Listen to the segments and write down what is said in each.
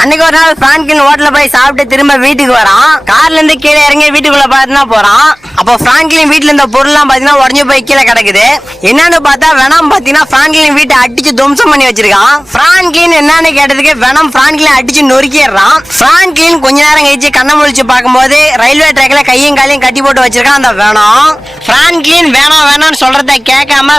அன்னைக்கு ஒரு நாள் பிரான்கின் ஹோட்டல்ல போய் சாப்பிட்டு திரும்ப வீட்டுக்கு வரான். கார்ல இருந்து கீழே இறங்கி வீட்டுக்குள்ள பார்த்துனா போறான். அப்போ ஃப்ராங்க்லின் வீட்டில் இந்த பொருள்லாம் பார்த்தீங்கன்னா உடஞ்சு போய் கீழே கிடக்குது. என்னன்னு பார்த்தா வெனம் பார்த்தீங்கன்னா ஃப்ராங்க்லின் வீட்டை அடிச்சு துவம்சம் பண்ணி வச்சிருக்கான். ஃப்ராங்க்லின் என்னன்னு கேட்டதுக்கு வெனம் ஃப்ராங்க்லின் அடிச்சு நொறுக்கிடுறான். ஃப்ராங்க்லின் கொஞ்ச நேரம் கழிச்சு கண்ணை முழிச்சு பார்க்கும்போது ரயில்வே ட்ராக்ல கையும் காலையும் கட்டி போட்டு வச்சிருக்கான் அந்த வெனம். ஃப்ராங்க்லின் வேணாம் வேணாம்னு சொல்றத கேட்காம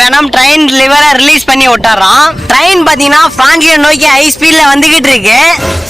வெனம் ட்ரெயின் லிவரை ரிலீஸ் பண்ணி விட்டுறான். ட்ரெயின் பார்த்தீங்கன்னா ஃப்ராங்க்லின் நோக்கி ஹை ஸ்பீட்ல வந்துகிட்டு இருக்கு.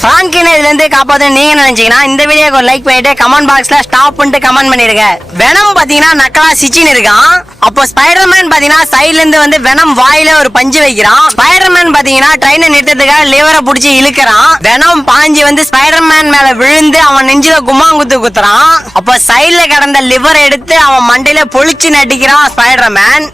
ஃப்ராங்க்லின் இதுல இருந்து காப்பாத்த நீங்க நினைச்சீங்கன்னா இந்த வீடியோக்கு ஒரு லைக் பண்ணிட்டு கமெண்ட் பாக்ஸ்ல ஸ்டாப் பண்ணிட்டு கமெண்ட் பண்ணிடுங்க. வெனம் பாத்தீங்கன்னா நக்கலா சிச்சின்னு இருக்கான். அப்போ ஸ்பைடர்மேன் பாத்தீங்கன்னா சைடுல இருந்து வந்து வெனம் வாயில ஒரு பஞ்சு வைக்கிறான். ஸ்பைடர்மேன் பாத்தீங்கன்னா ட்ரெயினை நிறுத்ததுக்காக லிவரை புடிச்சு இழுக்கிறான். வெனம் பாஞ்சு வந்து ஸ்பைடர்மேன் மேல விழுந்து அவன் நெஞ்சில குமாங்குத்து குத்துறான். அப்போ சைட்ல கிடந்த லிவர் எடுத்து அவன் மண்டையில பொழிச்சு நடிக்கிறான் ஸ்பைடர்மேன்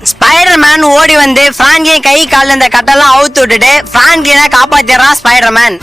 ஸ்பைடர்மேன் ஓடி வந்து பிராங்கியை கை கால இந்த கட்டெல்லாம் அவுத்து விட்டுட்டு பிராங்கினை காப்பாத்திடுறான் ஸ்பைடர்மேன்